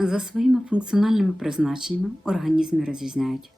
За своїми функціональними призначеннями організми розрізняють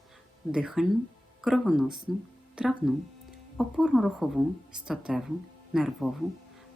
дихальну, кровоносну, травну, опорно-рухову, статеву, нервову,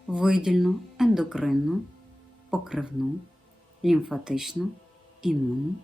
видільну, ендокринну, покривну, лімфатичну, імунну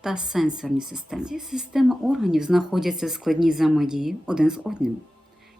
та сенсорні системи. Ці системи органів знаходяться в складній взаємодії один з одним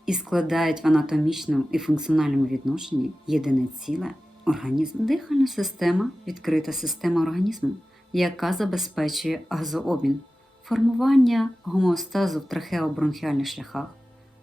і складають в анатомічному і функціональному відношенні єдине ціле організм. Дихальна система відкрита система організму, яка забезпечує газообмін, формування гомеостазу в трахеобронхіальних шляхах,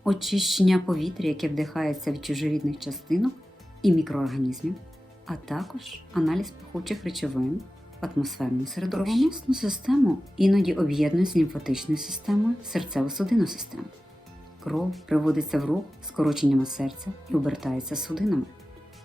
очищення повітря, яке вдихається від чужорідних частинок і мікроорганізмів, а також аналіз пахучих речовин в атмосферному. Кровоносну систему іноді об'єднують з лімфатичною системою, серцево-судинну систему. Кров приводиться в рух скороченнями серця і обертається судинами.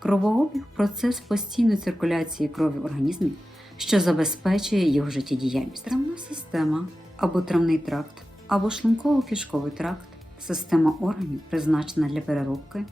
Кровообіг процес постійної циркуляції крові в організмі, що забезпечує його життєдіяльність. Травна система або травний тракт, або шлунково-кишковий тракт система органів, призначена для переробки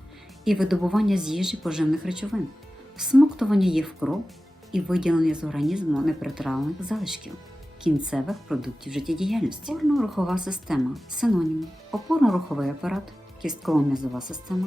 і видобування з їжі поживних речовин, всмоктування їх в кров і виділення з організму непритравлених залишків кінцевих продуктів життєдіяльності. Опорно-рухова система синоніми, опорно-руховий апарат, кістково-м'язова система,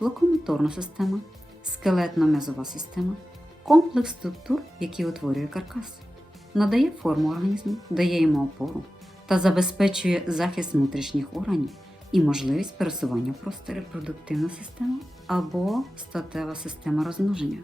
локомоторна система, скелетно-м'язова система, комплекс структур, які утворює каркас, надає форму організму, дає йому опору та забезпечує захист внутрішніх органів і можливість пересування в просторі репродуктивна система або статева система розмноження.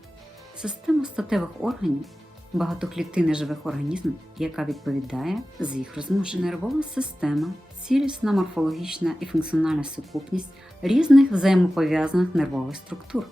Система статевих органів багатоклітини живих організмів, яка відповідає за їх розмноження. Нервова система, цілісна морфологічна і функціональна сукупність різних взаємопов'язаних нервових структур,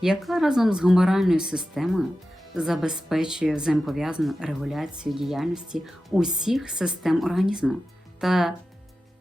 яка разом з гуморальною системою забезпечує взаємопов'язану регуляцію діяльності усіх систем організму та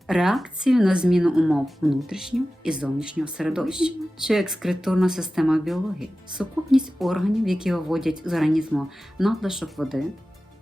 реакцію на зміну умов внутрішнього і зовнішнього середовища, чи екскреторна система біології, сукупність органів, які виводять з організму надлишок води,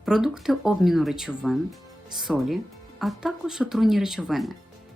продукти обміну речовин, солі, а також отруйні речовини,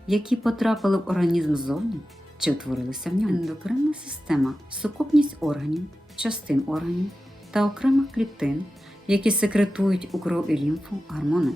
які потрапили в організм ззовні чи утворилися в ньому. Ендокринна система сукупність органів, частин органів та окремих клітин, які секретують у кров і лімфу гормони.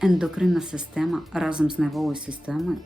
Ендокринна система разом з нервовою системою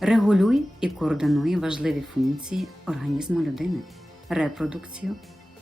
регулює і координує важливі функції організму людини, репродукцію,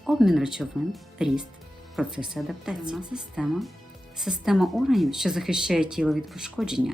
обмін речовин, ріст, процеси адаптації. Система система органів, що захищає тіло від пошкодження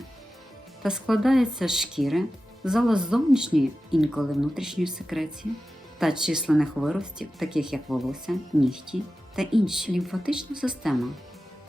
та складається з шкіри, залоз зовнішньої, інколи внутрішньої секреції та численних виростів, таких як волосся, нігті та інші. Лімфатична система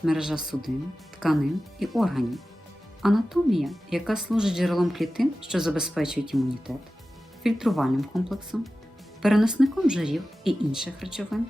мережа судин, тканин і органів. Анатомія, яка служить джерелом клітин, що забезпечують імунітет, фільтрувальним комплексом, переносником жирів і інших речовин,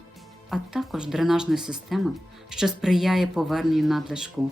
а також дренажною системою, що сприяє поверненню надлишку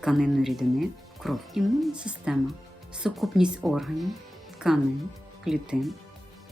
тканинної рідини кров. Імунна система сукупність органів, тканин, клітин,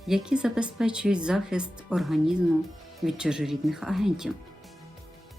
які забезпечують захист організму від чужорідних агентів.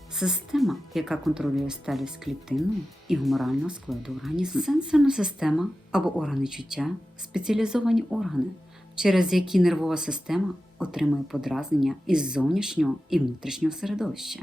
Система, яка контролює сталість клітинного і гуморального складу організму. Сенсорна система або органи чуття спеціалізовані органи, через які нервова система отримує подразнення із зовнішнього і внутрішнього середовища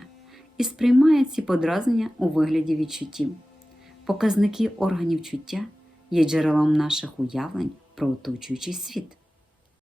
і сприймає ці подразнення у вигляді відчуттів. Показники органів чуття є джерелом наших уявлень про оточуючий світ.